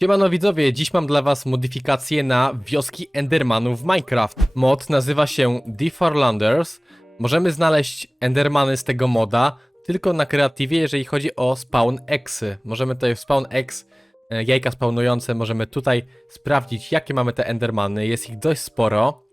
Siemano widzowie, dziś mam dla was modyfikację na wioski Endermanów w Minecraft. Mod nazywa się The Farlanders. Możemy znaleźć Endermany z tego moda tylko na kreatywie, jeżeli chodzi o spawn exy. Możemy tutaj w spawn ex, e, jajka spawnujące, możemy tutaj sprawdzić jakie mamy te Endermany. Jest ich dość sporo.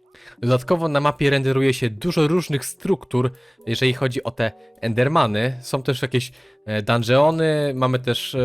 Dodatkowo na mapie renderuje się dużo różnych struktur, jeżeli chodzi o te Endermany. Są też jakieś e, dungeony, mamy też e,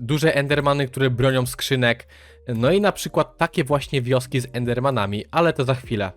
duże Endermany, które bronią skrzynek. No i na przykład takie właśnie wioski z Endermanami, ale to za chwilę.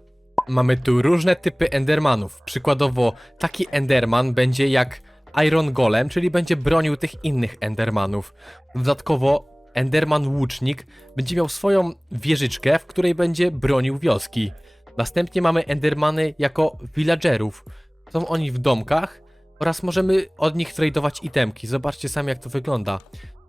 Mamy tu różne typy Endermanów. Przykładowo taki Enderman będzie jak Iron Golem, czyli będzie bronił tych innych Endermanów. Dodatkowo Enderman Łucznik będzie miał swoją wieżyczkę, w której będzie bronił wioski. Następnie mamy Endermany jako villagerów. Są oni w domkach oraz możemy od nich tradować itemki. Zobaczcie sami jak to wygląda.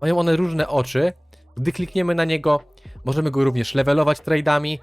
Mają one różne oczy. Gdy klikniemy na niego, możemy go również levelować tradeami.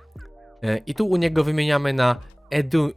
E, I tu u niego wymieniamy na edu,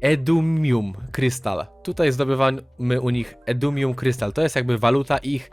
Edumium Crystal. Tutaj zdobywamy u nich Edumium Crystal. To jest jakby waluta ich,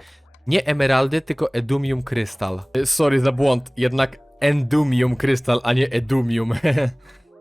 nie emeraldy, tylko Edumium Crystal. E, Sorry za błąd, jednak Endumium Crystal, a nie Edumium.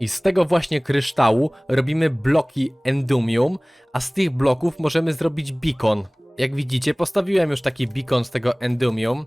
I z tego właśnie kryształu robimy bloki Endumium, a z tych bloków możemy zrobić beacon. Jak widzicie, postawiłem już taki beacon z tego Endumium.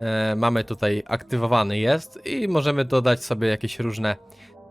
E, mamy tutaj aktywowany jest i możemy dodać sobie jakieś różne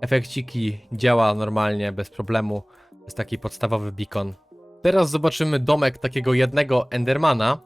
efekciki. Działa normalnie, bez problemu. Jest taki podstawowy beacon. Teraz zobaczymy domek takiego jednego Endermana.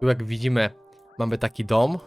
Tu jak widzimy, mamy taki dom.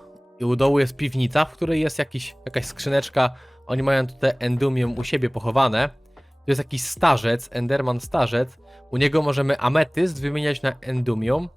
I u dołu jest piwnica, w której jest jakiś, jakaś skrzyneczka. Oni mają tutaj Endumium u siebie pochowane. Tu jest jakiś starzec, Enderman starzec. U niego możemy ametyst wymieniać na Endumium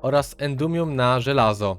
oraz Endumium na żelazo.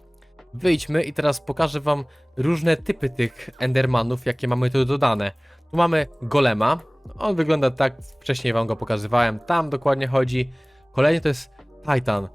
Wyjdźmy i teraz pokażę wam różne typy tych Endermanów, jakie mamy tu dodane. Tu mamy Golema. On wygląda tak, wcześniej wam go pokazywałem. Tam dokładnie chodzi. Kolejny to jest Titan.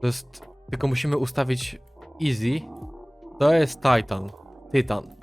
To jest, tylko musimy ustawić Easy. To jest Titan. Titan.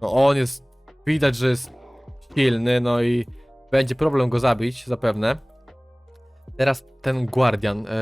No on jest, widać, że jest silny, no i będzie problem go zabić, zapewne. Teraz ten Guardian. e,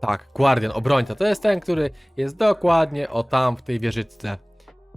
tak, Guardian, obrońca. To jest ten, który jest dokładnie o tam w tej wieżyczce.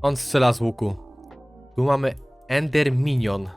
On strzela z łuku. Tu mamy Ender Minion.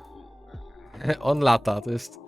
On lata, to jest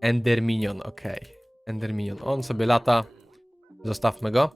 Ender Minion, okej. Ender Minion, on sobie lata. Zostawmy go.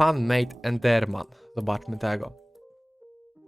Fan-made Enderman. Zobaczmy tego.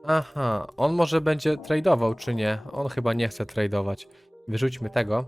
Aha, on może będzie tradeował, czy nie? On chyba nie chce tradeować. Wyrzućmy tego.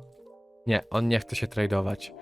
Nie, on nie chce się tradeować.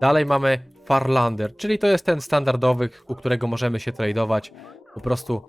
Dalej mamy Farlander, czyli to jest ten standardowy, u którego możemy się tradeować. Po prostu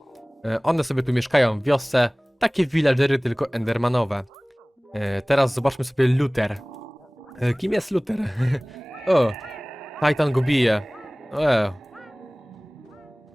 e, one sobie tu mieszkają w wiosce. Takie villagery, tylko endermanowe. E, teraz zobaczmy sobie Luther. E, kim jest Luther? o, Titan go bije.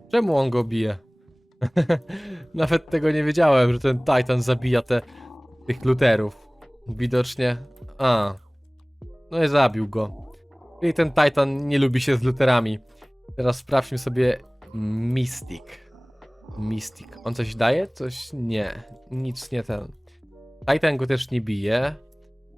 Czemu on go bije? Nawet tego nie wiedziałem, że ten Titan zabija te, tych Lutherów. Widocznie. A. No i zabił go. I ten Titan nie lubi się z Lutherami. Teraz sprawdźmy sobie Mystic. Mystic. On coś daje? Coś nie. Nic nie ten. Titan go też nie bije.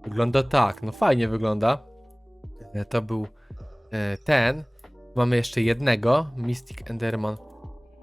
Wygląda tak. No fajnie wygląda. E, To był e, ten. Mamy jeszcze jednego. Mystic Enderman.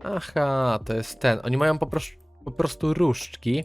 Aha, to jest ten. Oni mają po, pros- po prostu różdżki.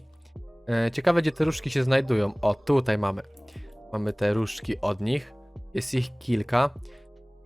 E, Ciekawe, gdzie te różdżki się znajdują. O, tutaj mamy. Mamy te różdżki od nich. Jest ich kilka.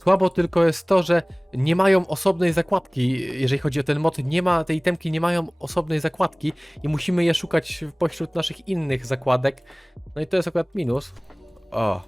Słabo tylko jest to, że nie mają osobnej zakładki. Jeżeli chodzi o ten mod, nie ma tej temki, nie mają osobnej zakładki i musimy je szukać pośród naszych innych zakładek. No i to jest akurat minus. O,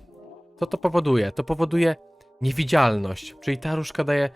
co to powoduje? To powoduje niewidzialność, czyli ta różdżka daje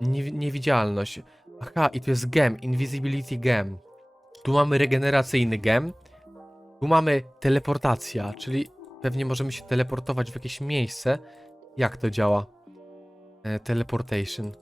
niewi- niewidzialność. Aha, i tu jest gem, invisibility gem. Tu mamy regeneracyjny gem. Tu mamy teleportacja, czyli pewnie możemy się teleportować w jakieś miejsce. Jak to działa? E, teleportation.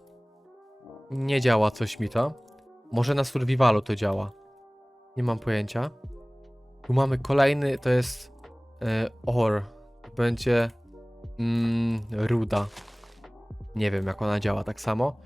Nie działa coś mi to. Może na survivalu to działa. Nie mam pojęcia. Tu mamy kolejny, to jest e. To będzie mm, ruda. Nie wiem jak ona działa tak samo.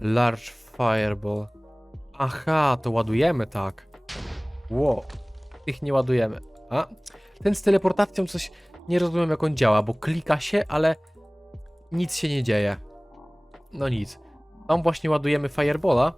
Large fireball. Aha, to ładujemy tak. Wow. Tych nie ładujemy. A? Ten z teleportacją coś nie rozumiem jak on działa, bo klika się, ale nic się nie dzieje. No nic. Tam właśnie ładujemy Firebola.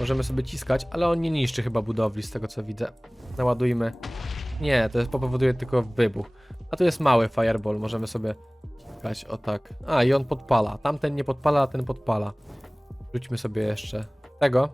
Możemy sobie ciskać, ale on nie niszczy chyba budowli z tego co widzę. Naładujmy. Nie, to jest, powoduje tylko wybuch. A tu jest mały fireball, możemy sobie ciskać, o tak. A, i on podpala. Tamten nie podpala, a ten podpala. Rzućmy sobie jeszcze tego.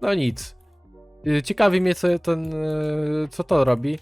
No nic. Y, Ciekawi mnie, co, ten, y, co to robi.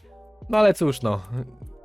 No ale cóż, no.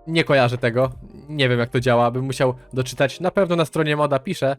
Nie kojarzę tego. Nie wiem, jak to działa. Bym musiał doczytać. Na pewno na stronie moda pisze,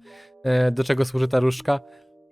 y, do czego służy ta różdżka.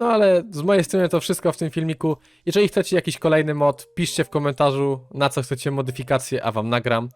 No ale z mojej strony to wszystko w tym filmiku. Jeżeli chcecie jakiś kolejny mod, piszcie w komentarzu, na co chcecie modyfikację, a wam nagram.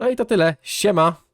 No i to tyle. Siema!